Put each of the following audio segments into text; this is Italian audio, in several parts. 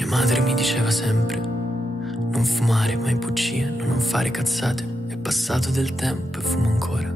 Mia madre mi diceva sempre, non fumare mai bugie, non fare cazzate. È passato del tempo e fumo ancora.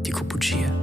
Dico bugie,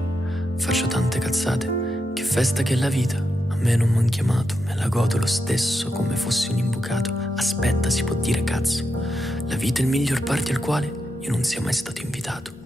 faccio tante cazzate. Che festa che è la vita. A me non m'han chiamato, me la godo lo stesso come fossi un imbucato. Aspetta, si può dire cazzo. La vita è il miglior party al quale io non sia mai stato invitato.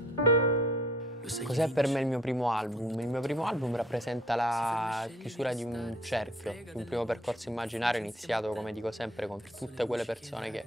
Cos'è per me il mio primo album? Il mio primo album rappresenta la chiusura di un cerchio, di un primo percorso immaginario iniziato, come dico sempre, con tutte quelle persone che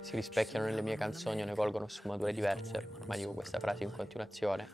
si rispecchiano nelle mie canzoni o ne colgono sfumature diverse, ma dico questa frase in continuazione.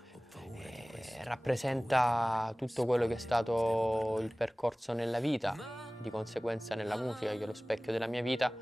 E rappresenta tutto quello che è stato il percorso nella vita, di conseguenza nella musica, che è lo specchio della mia vita,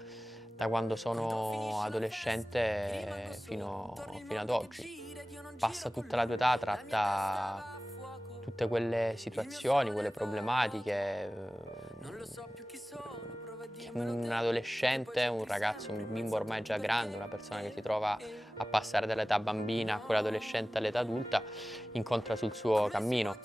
da quando sono adolescente fino, fino ad oggi. passa tutta la tua età, tratta tutte quelle situazioni, quelle problematiche. che Un adolescente, un ragazzo, un bimbo ormai già grande, una persona che si trova a passare dall'età bambina a quell'adolescente all'età adulta, incontra sul suo cammino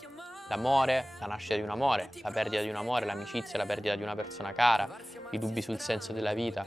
l'amore, la nascita di un amore, la perdita di un amore, l'amicizia, la perdita di una persona cara, i dubbi sul senso della vita.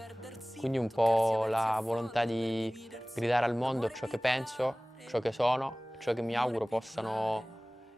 Quindi un po' la volontà di gridare al mondo ciò che penso, ciò che sono, ciò che mi auguro possano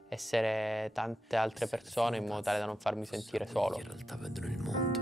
essere tante altre persone in modo tale da non farmi sentire solo. In realtà vedono il mondo.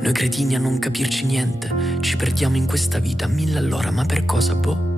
Noi cretini a non capirci niente, ci perdiamo in questa vita mille all'ora, ma per cosa, boh?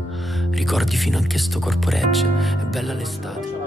Ricordi fino a che sto corpo regge, è bella l'estate.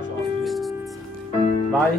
Vai.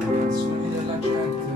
canzoni della gente.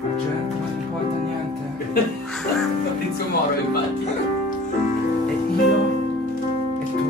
La gente non importa niente. Fabrizio Moro infatti. E io e tu.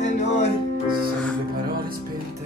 E noi. Sono due parole spente.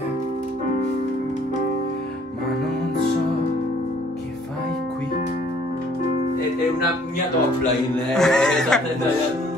Ma non so che fai qui. È, è una mia doppla in Ma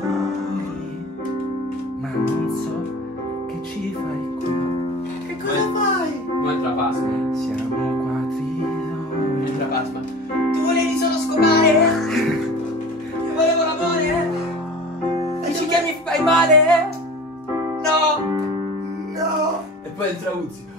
Un'altra pasma. Siamo quattro noi. Un'altra pasma. Tu volevi solo scopare? Io volevo l'amore? E ci chiami fai male? No! No! E poi entra Uzzi.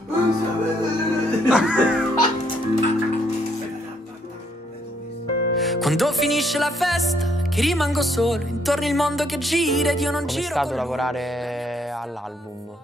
Quando finisce la festa, che rimango solo, intorno il mondo che gira ed io non Com'è giro. stato con lavorare all'album?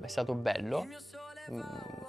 È stato bello,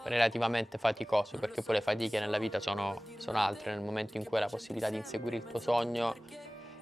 relativamente faticoso, perché poi le fatiche nella vita sono, sono altre, nel momento in cui hai la possibilità di inseguire il tuo sogno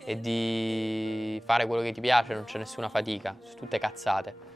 e di fare quello che ti piace non c'è nessuna fatica, sono tutte cazzate.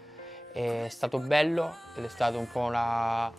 È stato bello ed è stata un po' una,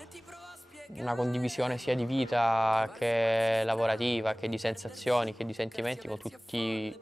una condivisione sia di vita che lavorativa, che di sensazioni, che di sentimenti con tutti,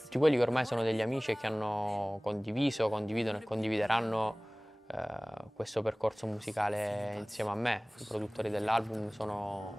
tutti quelli che ormai sono degli amici e che hanno condiviso, condividono e condivideranno eh, questo percorso musicale insieme a me. I produttori dell'album sono,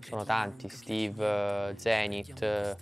sono tanti, Steve, Zenith, eh,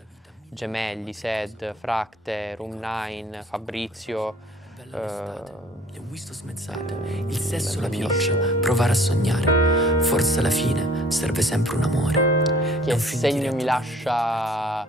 Gemelli, Sed, Fracte, Room 9, Fabrizio. eh, Le ho visto smezzate, il sesso, la pioggia, provare a sognare. Forse alla fine serve sempre un amore. che segno mi lascia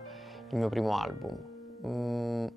il mio primo album? Mm,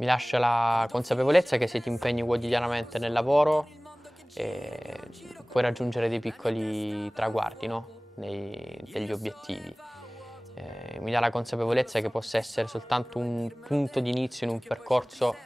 mi lascia la consapevolezza che se ti impegni quotidianamente nel lavoro eh, puoi raggiungere dei piccoli traguardi, no? Nei- degli obiettivi. Eh, mi dà la consapevolezza che possa essere soltanto un punto di inizio in un percorso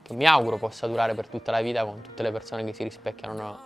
che mi auguro possa durare per tutta la vita con tutte le persone che si rispecchiano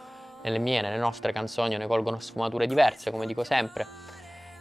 nelle mie, nelle nostre canzoni o ne colgono sfumature diverse, come dico sempre,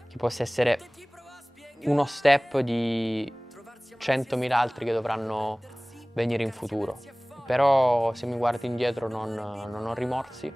che possa essere uno step di 100.000 altri che dovranno venire in futuro. Però se mi guardo indietro non, non ho rimorsi,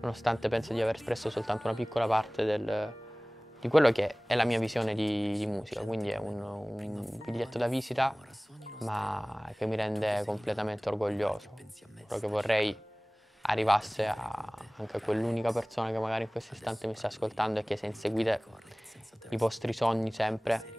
nonostante penso di aver espresso soltanto una piccola parte del- di quello che è la mia visione di, di musica, quindi è un, un biglietto da visita, ma che mi rende completamente orgoglioso. Quello che vorrei arrivasse a, anche a quell'unica persona che magari in questo istante mi sta ascoltando e che se inseguite i vostri sogni sempre,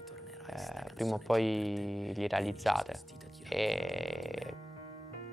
eh, prima o poi li realizzate. E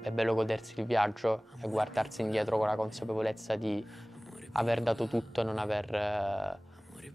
è bello godersi il viaggio e guardarsi indietro con la consapevolezza di aver dato tutto e non aver eh,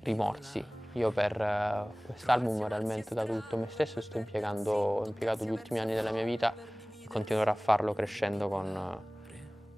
rimorsi. Io per eh, quest'album ho realmente dato tutto me stesso e sto impiegando, ho impiegato gli ultimi anni della mia vita e continuerò a farlo crescendo con,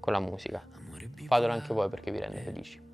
con la musica. Fatelo anche voi perché vi rende felici.